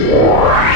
Yeah.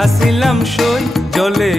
গিয়াছিলাম সই, জলে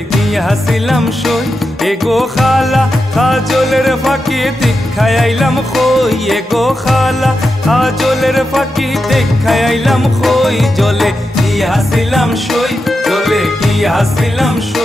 হাসিলাম সই। এগো খালা কাজলের ফাঁকি দীক্ষায় আইলাম খই। এগো খালা কাজলের ফাঁকি দীক্ষায় আইলাম খই। জলে হাসিলাম সই, জলে গিয়াছিলাম সই।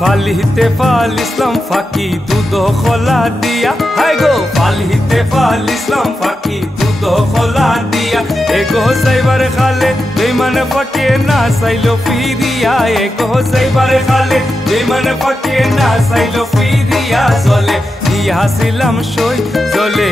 ফালিতে ফাল ইসলাম ফাঁকি দুধ খোলা দিয়া হাই গো ফালিতে ফাল ইসলাম ফাঁকি দুধ খোলা দিয়া এগো সাইবার খালে বেমান ফাঁকে না সাইলো ফিরিয়া এগো সাইবার খালে বেমান ফাঁকে না সাইলো ফিরিয়া চলে গিয়াছিলাম সই চলে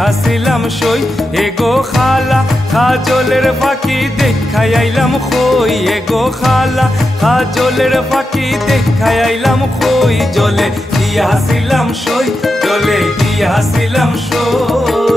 হাসিলাম সই। এগো খালা, খাজলের ফাঁকি দেখাই আইলাম খই। এগো খালা, খাজলের ফাঁকি দেখাই আইলাম খই। জলে হাসিলাম সই, জলে গিয়াছিলাম সই।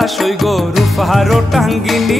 পিঞ্জিরা সৈগ রূপহারো টাঙ্গিনি।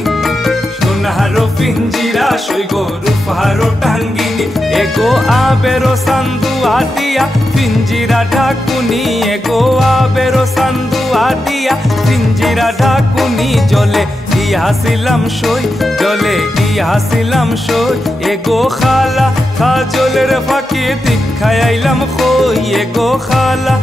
সোনাহারো পিঞ্জিরা সৈগ রূপহারো টাঙ্গিনি। এগো আবেরো সান্দু আদিয়া পিঞ্জিরা ঢাকুনি। এগো আবেরো সান্দু আদিয়া পিঞ্জিরা ঢাকুনি। জলে দিয়াছিলাম সই, জলে গিয়াছিলাম সই এ গো খালা, খাজলের ফাঁকি দীক্ষায় আইলাম খই গো খালা,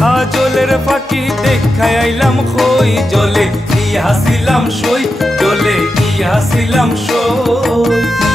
খাজলের ফাঁকি দীক্ষায় আইলাম খই, জলে কি হাসিলাম সই, জলে কি হাসিলাম সই।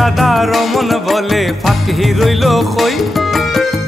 রাধা রমন বলে ফাঁকি রইল খই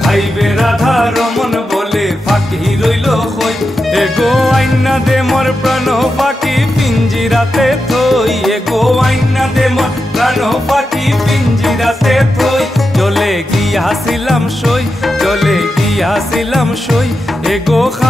ভাইবে রাধা রমন বলে ফাঁকি রইল খই এগো আইনা দে মোর প্রাণ পাখি পিঞ্জিরাতে থই। এগো আইনা দে মোর প্রাণ পাখি পিঞ্জিরাতে থই। জলে গিয়াছিলাম সই, জলে গিয়াছিলাম সই। এগো খালা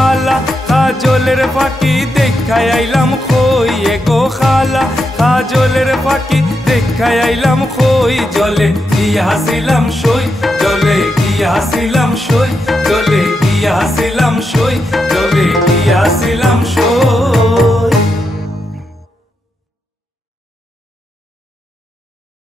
খাজলের ফাঁকি দেখাই আইলাম খই এগো খালা। খাজলের ফাঁকি দেখাই আইলাম খই, জলে কি হাসিলাম সই, জলে কি হাসিলাম সই, জলে কি হাসিলাম সই, জলে কি হাসিলাম সই।